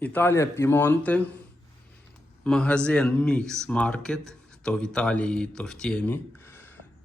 Італія Пімонте. Магазин Мікс Маркет. Хто в Італії, то в темі.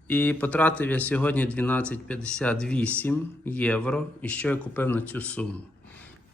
І потратив я сьогодні 12,58 євро. І що я купив на цю суму?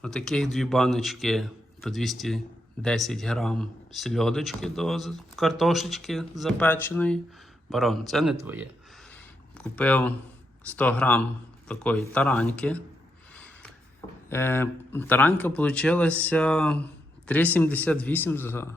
Отаких дві баночки по 210 грам сільодочки до картошечки запеченої. Барон, це не твоє. Купив 100 грам такої тараньки. Е, таранька вийшла 3,78 за,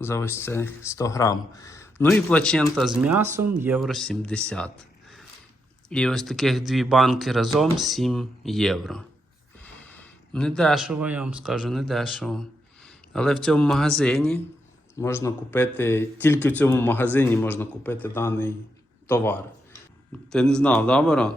за ось цих 100 грам. Ну і плачента з м'ясом євро 70. І ось таких дві банки разом 7 євро. Не дешево, я вам скажу, не дешево. Але в цьому магазині можна купити, тільки в цьому магазині можна купити даний товар. Ти не знав, да, Барон?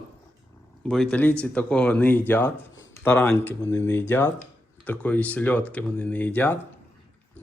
Бо італійці такого не їдять. Тараньки вони не їдять, такої сільотки вони не їдять.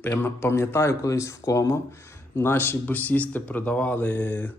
Я пам'ятаю, колись в комо наші бусісти продавали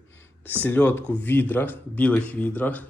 сільотку в відрах, білих відрах.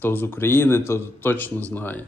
То з України, то точно знає.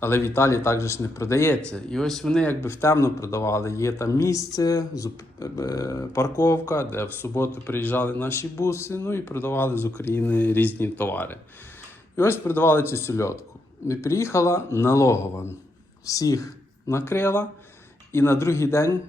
Але в Італії також не продається. І ось вони якби в темно продавали. Є там місце, парковка, де в суботу приїжджали наші буси, ну і продавали з України різні товари. І ось продавали цю сільотку. Приїхала налогова. Всіх накрила, і на другий день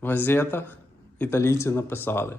в газетах італійці написали,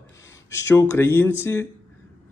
що українці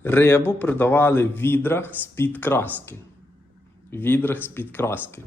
рибу продавали в відрах з-під краски. В відрах з-під краски.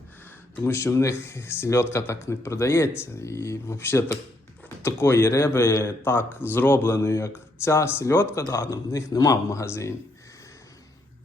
Тому що в них сільотка так не продається. І взагалі так, такої риби так зробленої, як ця сільотка, да, ну, в них нема в магазині.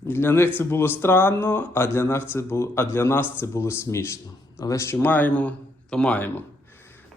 Для них це було странно, а для нас це було, а для нас це було смішно. Але що маємо, то маємо.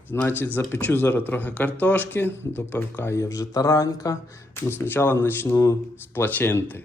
Значить, запечу зараз трохи картошки, до пивка є вже таранька. Ну, спочатку почну з плаченти.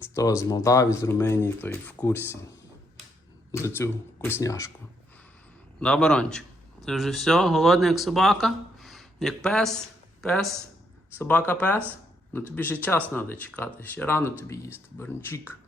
З того з Молдавії, з Руменії, то і в курсі за цю вкусняшку. Да, барончик? Це вже все, голодний як собака, як пес, пес, собака пес. Ну тобі ще час треба чекати, ще рано тобі їсти, барончик.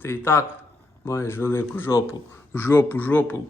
Ти і так маєш велику жопу. Жопу, жопу.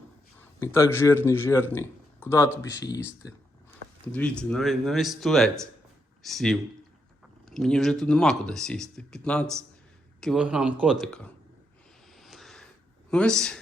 І так жирний, жирний. Куди тобі ще їсти? Дивіться, на весь, на весь стулець сів. Мені вже тут нема куди сісти. 15 кілограм котика. Ось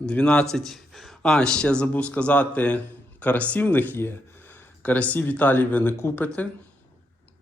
12. А, ще забув сказати, карасів в них є. Карасів в Італії ви не купите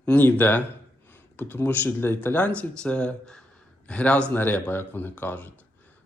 ніде. Тому що для італійців це грязна риба, як вони кажуть.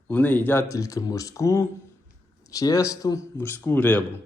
Вони їдять тільки морську, чисту морську рибу.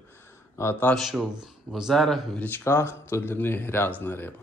А та, що в- озерах, в річках, то для них грязна риба.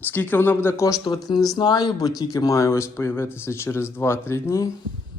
Скільки вона буде коштувати, не знаю, бо тільки має ось появитися через 2-3 дні.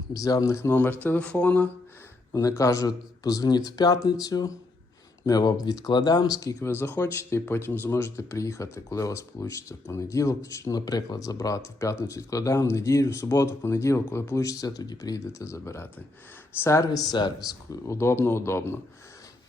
Взяв них номер телефона. Вони кажуть, позвоніть в п'ятницю, ми вам відкладемо, скільки ви захочете, і потім зможете приїхати, коли у вас вийде в понеділок, наприклад, забрати. В п'ятницю відкладемо, в неділю, в суботу, в понеділок, коли вийде, тоді приїдете заберете. Сервіс, сервіс. Удобно, удобно.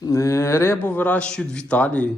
Е, Рибу вирощують в Італії.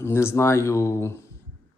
Не знаю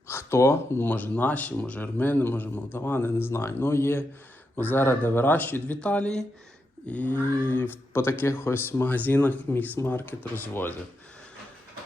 хто, ну, може наші, може армени, може молдавани, не знаю. Ну, є озера, де вирощують в Італії. І по таких ось магазинах мікс-маркет розвозять.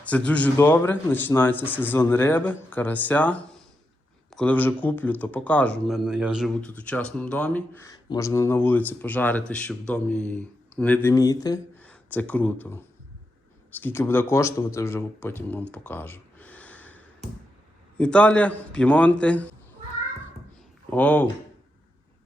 Це дуже добре. Починається сезон риби, карася. Коли вже куплю, то покажу. Я живу тут у частному домі. Можна на вулиці пожарити, щоб в домі не диміти. Це круто. Скільки буде коштувати, вже потім вам покажу. Італія, П'ємонте. Оу,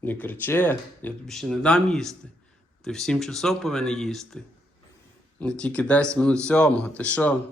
не кричи, я тобі ще не дам їсти. Ти в 7 часов повинен їсти. Не тільки 10 минут сьомого. Ти що?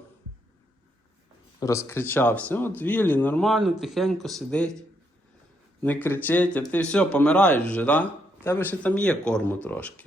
Розкричався. От Віллі нормально, тихенько сидить. Не кричить, а ти все, помираєш вже, да? Тебе ще там є корму трошки.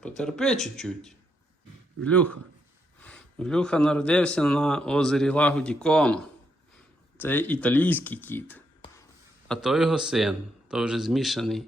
Потерпи чуть-чуть. Влюха. Влюха народився на озері Лагоді Кома. Це італійський кіт. А то його син, то вже змішаний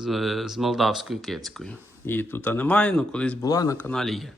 з, з молдавською кицькою. Її тут немає, але колись була на каналі є.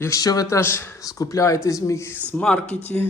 Якщо ви теж скупляєтесь в мікс-маркеті,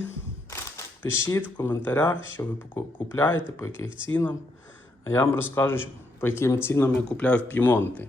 пишіть в коментарях, що ви купляєте, по яких цінам. А я вам розкажу, по яким цінам я купляю в П'ємонти.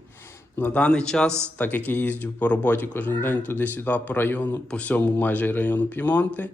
На даний час, так як я їздю по роботі кожен день туди-сюди по району, по всьому майже району Пімонти.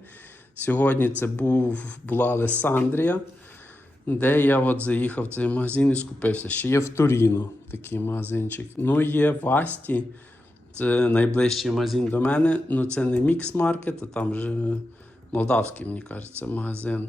Сьогодні це був, була Алесандрія, де я от заїхав в цей магазин і скупився. Ще є в Туріно такий магазинчик. Ну, є в Асті, це найближчий магазин до мене. Ну, це не мікс маркет, а там вже молдавський, мені кажеться, магазин.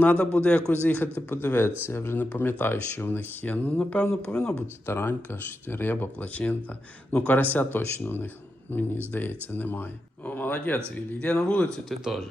Треба буде якось заїхати подивитися. Я вже не пам'ятаю, що в них є. Ну, напевно, повинна бути таранька, риба, плачинта. Ну, карася точно в них, мені здається, немає. О, молодець, Вілі. Йди на вулицю, ти теж.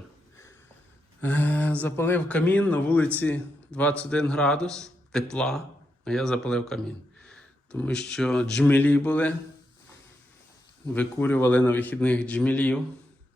Е, Запалив камін на вулиці 21 градус тепла, а я запалив камін. Тому що джмелі були. Викурювали на вихідних джмелів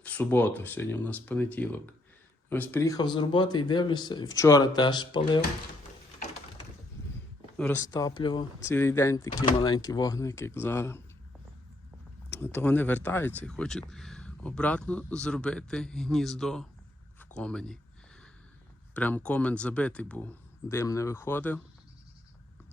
в суботу, сьогодні у нас понеділок. Ось приїхав з роботи і дивлюся. Вчора теж палив. Розтаплював. Цілий день такі маленькі вогники, як зараз. То вони вертаються і хочуть обратно зробити гніздо комені. Прям комен забитий був. Дим не виходив.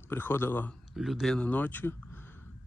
Приходила людина ночі,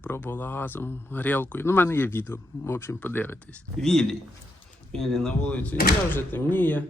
пробувала газом, горілкою. Ну, в мене є відео, в общем, подивитись. Вілі. Вілі на вулицю йде, вже темніє.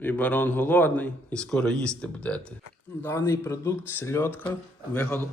І барон голодний, і скоро їсти будете. Даний продукт сельодка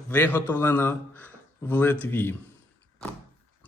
виготовлена в Литві.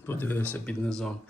Подивився під низом.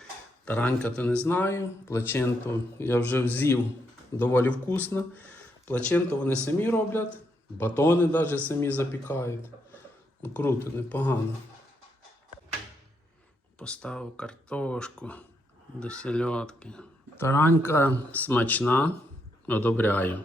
Таранька то не знаю. Плаченту я вже взів доволі вкусно. Плаченту вони самі роблять, батони навіть самі запікають. Ну, круто, непогано. Поставив картошку до сельодки. Таранька смачна, одобряю,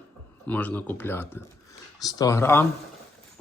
можна купляти. 100 грам.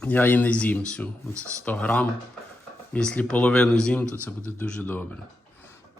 Я її не з'їм всю. Оце 100 грам. Якщо половину з'їм, то це буде дуже добре.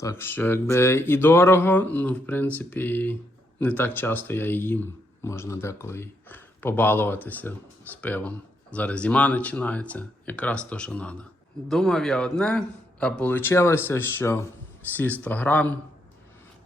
Так що, якби і дорого, ну, в принципі, не так часто я її їм. Можна деколи побалуватися з пивом. Зараз зима починається, якраз то, що треба. Думав я одне, а вийшло, що всі 100 грам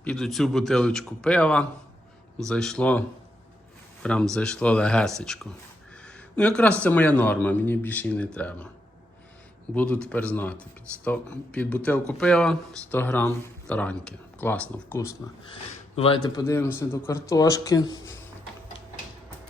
під оцю бутилочку пива зайшло, прям зайшло легесечко. Ну, якраз це моя норма, мені більше і не треба. Буду тепер знати. Під, 100, під бутилку пива 100 грам тараньки. Класно, вкусно. Давайте подивимося до картошки.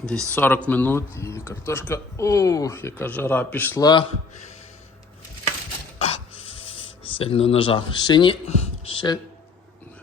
Десь 40 минут і картошка. Ух, яка жара пішла. Сильно нажав. Ще ні. Ще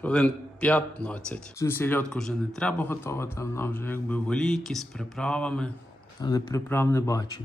хвилин 15. Цю сільотку вже не треба готувати, вона вже якби в олійки з приправами, але приправ не бачу.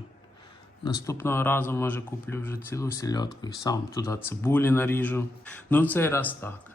Наступного разу, може, куплю вже цілу сільотку і сам туди цибулі наріжу. Ну, в цей раз так.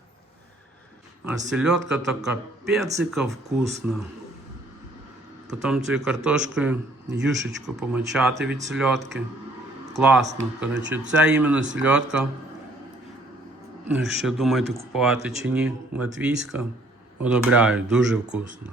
А сельодка така пецика вкусна. Потім цією картошкою юшечку помочати від сельодки. Класно. Коротше, це іменно сельодка. Якщо думаєте купувати чи ні, латвійська. Одобряю, дуже вкусно.